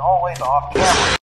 always off camera.